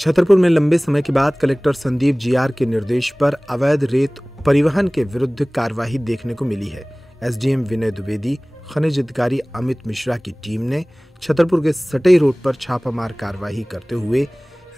छतरपुर में लंबे समय के बाद कलेक्टर संदीप जीआर के निर्देश पर अवैध रेत परिवहन के विरुद्ध कार्यवाही देखने को मिली है। एसडीएम विनय द्विवेदी, खनिज अधिकारी अमित मिश्रा की टीम ने छतरपुर के सटई रोड पर छापामार कार्यवाही करते हुए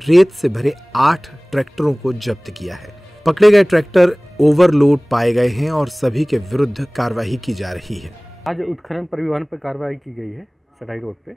रेत से भरे आठ ट्रैक्टरों को जब्त किया है। पकड़े गए ट्रैक्टर ओवरलोड पाए गए हैं और सभी के विरुद्ध कार्यवाही की जा रही है। आज उत्खनन परिवहन पर कार्रवाई की गई है सटाई रोड पे।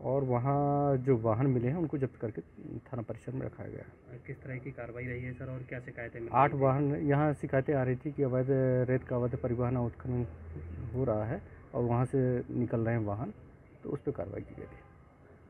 और वहाँ जो वाहन मिले हैं उनको जब्त करके थाना परिसर में रखा गया। किस तरह की कार्रवाई रही है सर? और क्या शिकायतें मिली आठ वाहन यहाँ शिकायतें आ रही थी कि अवैध रेत का अवैध परिवहन और उत्खनन हो रहा है और वहाँ से निकल रहे हैं वाहन तो उस पर कार्रवाई की गई थी।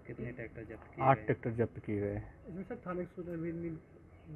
कितने ट्रैक्टर जब्त किए आठ ट्रैक्टर जब्त किए गए इसमें सर थाने की सूचना भी मिल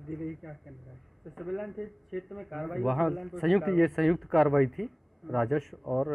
दी गई क्या कहना है? तो क्षेत्र में कार्रवाई वहाँ संयुक्त ये संयुक्त कार्रवाई थी राजस्व और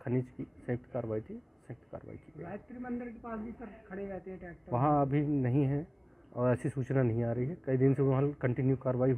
खनिज की संयुक्त कार्रवाई थी। संयुक्त कार्रवाई की गायत्री मंदिर के पास भी सर खड़े रहते हैं ट्रैक्टर। वहाँ अभी नहीं है और ऐसी सूचना नहीं आ रही है। कई दिन से वहाँ कंटिन्यू कार्रवाई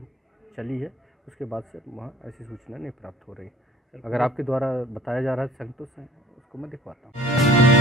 चली है। उसके बाद से वहाँ ऐसी सूचना नहीं प्राप्त हो रही। अगर आपके द्वारा बताया जा रहा है संतोष है उसको मैं दिखवाता हूँ।